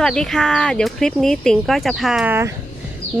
สวัสดีค่ะ เดี๋ยวคลิปนี้ติ๋งก็จะพา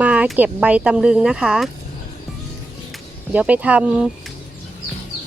มาเก็บใบตำลึงนะคะ เดี๋ยวไปท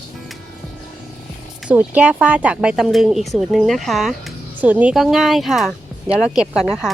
ำสูตรแก้ฝ้าจากใบตำลึงอีกสูตรหนึ่งนะคะ สูตรนี้ก็ง่ายค่ะ เดี๋ยวเราเก็บก่อนนะคะ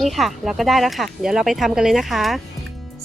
นี่ค่ะ เราก็ได้แล้วค่ะ เดี๋ยวเราไปทำกันเลยนะคะ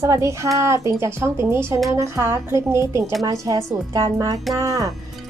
สวัสดีค่ะ ติ่งจากช่องติ่งนี่ชาแนลนะคะ คลิปนี้ติ่งจะมาแชร์สูตรการมาร์กหน้า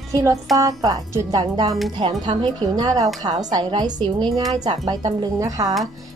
ที่ลดฝ้ากระจุดด่างดำแถมทำให้ผิวหน้าเราขาวใสไร้สิวง่ายๆ จากใบตำลึงนะคะ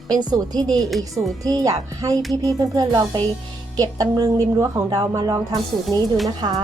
เป็นสูตรที่ดีอีกสูตรที่อยากให้พี่ๆเพื่อนๆลองไป เก็บตำลึงริมรั้วของเรามาลองทำสูตรนี้ดูนะคะ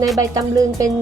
ในใบตำลึงเป็น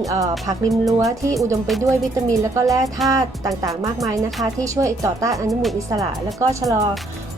ผักริมรั้วที่อุดมไปด้วยวิตามิน และก็แร่ธาตุต่างๆ มากมายนะคะ ที่ช่วยต่อต้านอนุมูลอิสระ แล้วก็ชะลอ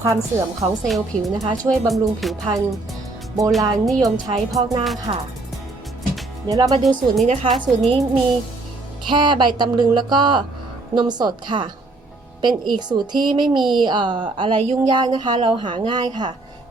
ความเสื่อมของเซลล์ผิวนะคะ ช่วยบำรุงผิวพรรณโบราณนิยมใช้พอกหน้าค่ะ เดี๋ยวเรามาดูสูตรนี้นะคะ สูตรนี้มีแค่ใบตำลึงแล้วก็นมสดค่ะ เป็นอีกสูตรที่ไม่มีอออะไรยุ่งยากนะคะ เราหาง่ายค่ะ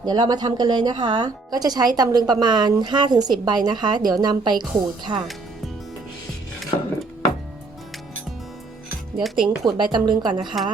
ดี๋ยวเรามาทำกันเลยนะคะ ก็จะใช้ตำลึงประมาณ 5-10 ใบนะคะ เดี๋ยวนำไปขูดค่ะ เดี๋ยวติ๋งขูดใบตำลึงก่อนนะคะ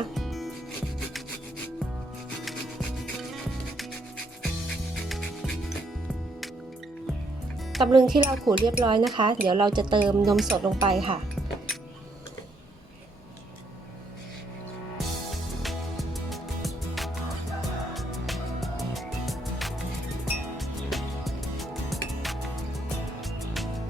ตำลึงที่เราขูดเรียบร้อยนะคะ เดี๋ยวเราจะเติมนมสดลงไปค่ะ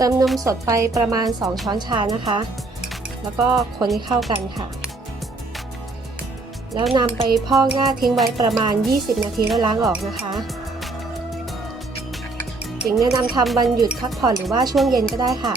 เติมนมสดไปประมาณ 2 ช้อนชานะคะ แล้วก็คนให้เข้ากันค่ะ แล้วนำไปพอกหน้าทิ้งไว้ประมาณ 20 นาทีแล้วล้างออกนะคะสิ่งแนะนำทำวันหยุดพักผ่อนหรือว่าช่วงเย็นก็ได้ค่ะ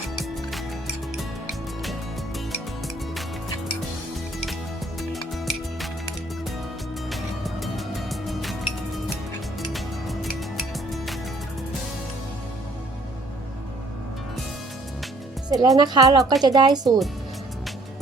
ร็จแล้วนะคะเราก็จะได้สูตร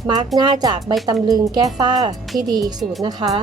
มาร์กหน้าจากใบตำลึงแก้ฝ้าที่ดีอีกสูตรนะคะ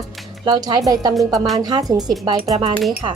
เราใช้ใบตำลึงประมาณ 5-10 ใบประมาณนี้ค่ะ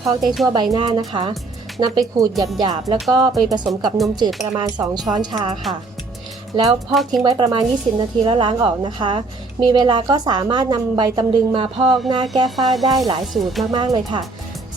พอกได้ทั่วใบหน้านะคะนำไปขูดหยาบๆ แล้วก็ไปผสมกับนมจืดประมาณ 2 ช้อนชาค่ะ แล้วพอกทิ้งไว้ประมาณ 20 นาทีแล้วล้างออกนะคะ มีเวลาก็สามารถนำใบตำลึงมาพอกหน้าแก้ฝ้าได้หลายสูตรมากๆเลยค่ะ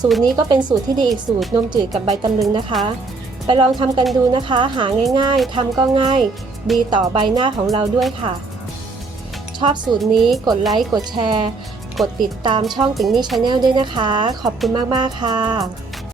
สูตรนี้ก็เป็นสูตรที่ดีอีกสูตรนมจืดกับใบตำลึงนะคะ ไปลองทำกันดูนะคะ หาง่ายๆทำก็ง่าย ดีต่อใบหน้าของเราด้วยค่ะ ชอบสูตรนี้กดไลค์กดแชร์ กดติดตามช่องติงนี่ชาแนลด้วยนะคะ ขอบคุณมากๆค่ะ